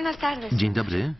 Buenas tardes. Dzień dobry.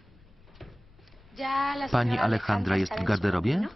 Pani Alejandra jest w garderobie?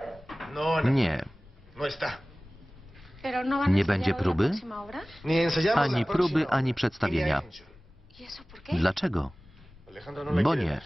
No, no, Nie. no Nie będzie próby? Ani próby, ani przedstawienia. ¿Y? Dlaczego? Bo nie.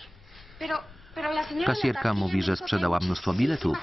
Kasjerka mówi, że sprzedała mnóstwo biletów.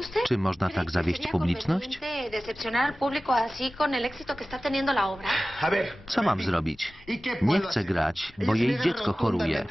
Muchísimas entradas vendidas. ¿Usted Czy można tak zawieść publiczność? Co mam zrobić? ¿Y Nie chcę grać, bo jej dziecko choruje.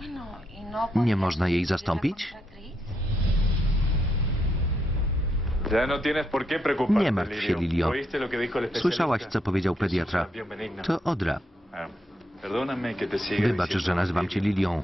y no ¿y no Nie można jej zastąpić? no Nie martw się, Lilio. Słyszałaś, co powiedział pediatra. To Odra. Ah, Wybacz, że nazywam cię Lilią.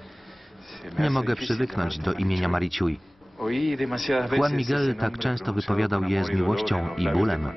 Nie mogę przywyknąć do imienia. Mariciuj. Juan Miguel tak często wypowiadał je z miłością i bólem.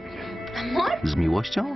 Z miłością?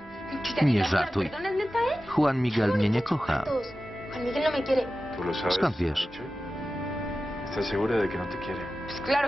¿Te Nie żartuj. Juan Miguel mnie nie kocha. Skąd wiesz?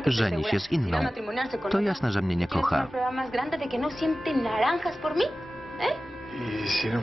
Żeni się z inną. To jasne, że mnie nie ¿Quieres kocha.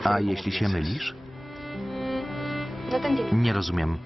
A jeśli się mylisz? Nie rozumiem.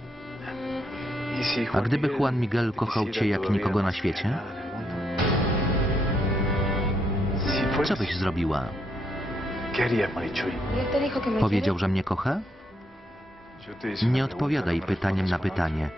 ¿Y si A gdyby Juan Miguel kochał cię jak nikogo na świecie? Co byś zrobiła? ¿Qué harías, Marichuy? ¿Y él te dijo que me Powiedział, że mnie kocha? Nie odpowiadaj pytaniem na pytanie.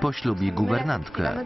Poślubi guwernantkę.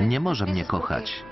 Nie może mnie kochać.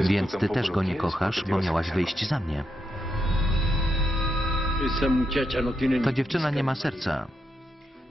Więc ty też go nie kochasz, bo miałaś wyjść za mnie. Ta dziewczyna nie ma serca.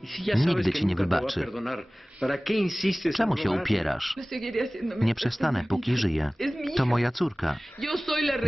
Y Nigdy ci nie wybaczy. perdonar, ¿para qué insistes en Czemu się upierasz? No haciéndome Nie przestanę, póki żyję. To moja córka.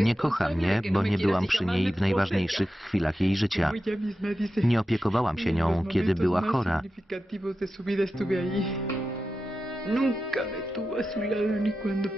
Nie kocha mnie, no bo nie byłam przy jamás niej w najważniejszych chwilach jej życia. Nie opiekowałam się nią, kiedy była chora. Nunca me tuvo a su lado ni cuando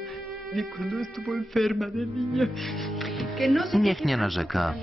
ni cuando estuvo enferma de niña. Niech nie narzeka.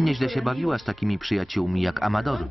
Nieźle się bawiła z takimi przyjaciółmi jak Amador.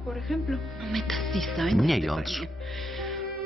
Nie jątrz.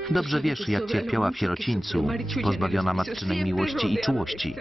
Dobrze wiesz, jak cierpiała w sierocińcu, pozbawiona matczynej miłości i czułości.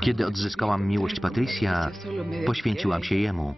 Kiedy odzyskałam miłość Patricia, poświęciłam się jemu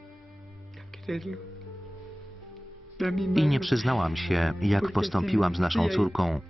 i nie przyznałam się, jak postąpiłam z naszą córką,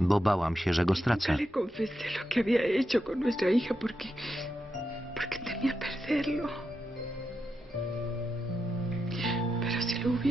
bo bałam się, że go stracę.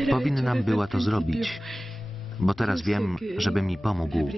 Powinnam była to zrobić, bo teraz wiem, żeby mi pomógł.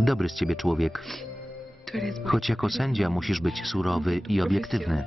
Dobry z ciebie człowiek, choć jako sędzia musisz być surowy i obiektywny.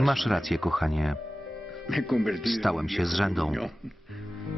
Masz rację, kochanie. Stałem się zrzędą.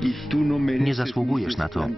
Y no Nie zasługujesz na to.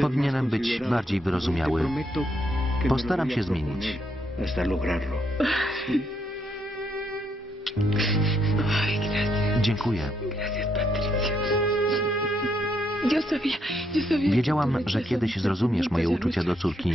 Powinienem być bardziej wyrozumiały. Postaram się zmienić. Dziękuję. Wiedziałam, że kiedyś zrozumiesz moje uczucia do córki.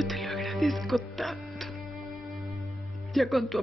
No yo te agradezco tanto.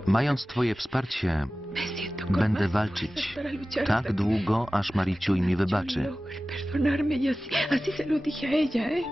Mając twoje wsparcie, będę walczyć tak długo, aż Mariciuj mi wybaczy. ella, ¿eh?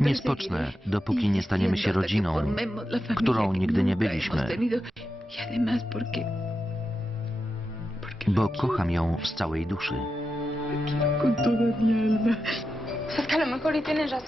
Nie spocznę, dopóki nie staniemy się rodziną, którą nigdy nie byliśmy. Y bo kocham ją z całej duszy.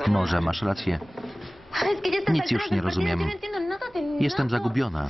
Może masz rację. Nic alturas już nie rozumiem. Jestem zagubiona.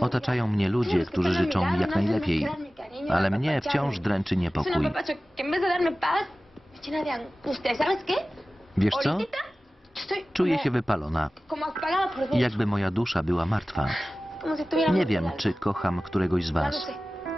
Otaczają mnie ludzie, którzy życzą mi jak najlepiej. Ale mnie wciąż dręczy niepokój. apapacho que en vez de darme paz, me llena de angustia. ¿Y ¿Sabes qué? Wiesz co? Czuję się wypalona. Jakby moja dusza była martwa. Nie wiem, czy kocham któregoś z was.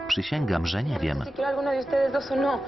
Przysięgam, że nie wiem. no.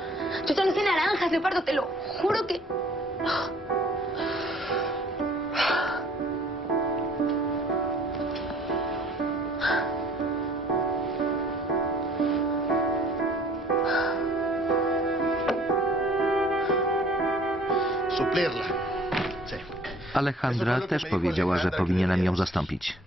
Alejandra też powiedziała, że powinienem ją zastąpić.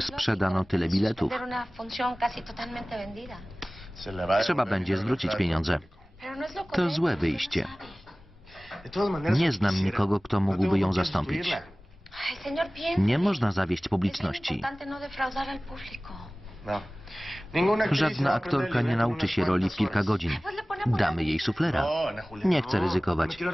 Sprzedano tyle biletów. Trzeba będzie zwrócić pieniądze. To złe wyjście. Todas maneras, Nie znam nikogo, kto no mógłby tengo ją zastąpić. Nie można zawieść publiczności. No. Żadna aktorka nie nauczy się roli w kilka godzin. Damy jej suflera. No, Nie chcę no, ryzykować. no.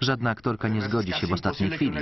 Żadna aktorka nie zgodzi się w ostatniej chwili.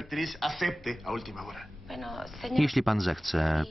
Jeśli pan zechce,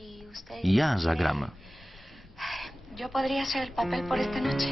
ja zagram. Yo podría hacer el papel por esta noche.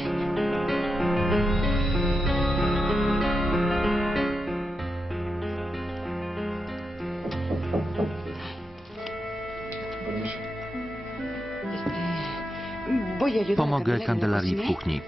Pomogę Kandelarii w kuchni.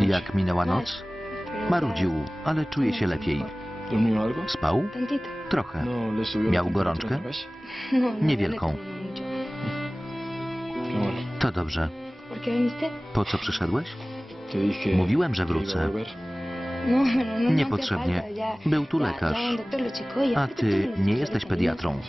Jak minęła noc? Marudził, ale czuje się lepiej. Spał? Trochę. No, Miał gorączkę? No, no, Niewielką. no. To dobrze. Po co przyszedłeś? Mówiłem, że wrócę. No, no, no, no Niepotrzebnie. Był tu lekarz. y A ty nie no jesteś pediatrą.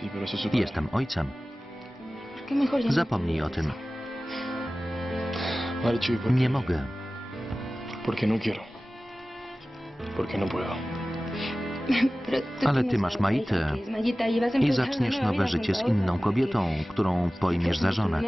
Jestem ojcem. ¿Por qué mejor ya no Zapomnij o tym. ¿y Nie mogę. Porque no quiero. Porque no puedo. Ale ty masz Maitę I zaczniesz nowe życie z inną kobietą, którą pojmiesz za żonę.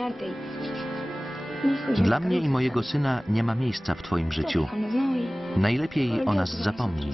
Dla mnie i mojego syna nie ma miejsca w twoim życiu. Najlepiej o nas zapomnij.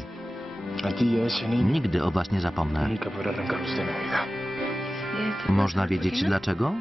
Nigdy o was nie zapomnę. Można ¿por qué wiedzieć dlaczego?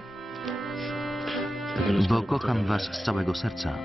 Bo kocham was z całego serca.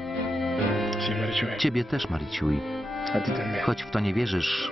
Ciebie też, Mariciuj. Choć w to nie wierzysz,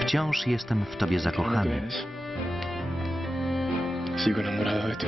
wciąż jestem w tobie zakochany. sigo enamorado de ti.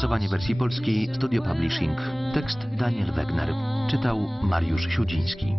Opracowanie wersji polskiej Studio Publishing. Tekst Daniel Wegner. Czytał Mariusz Siudziński.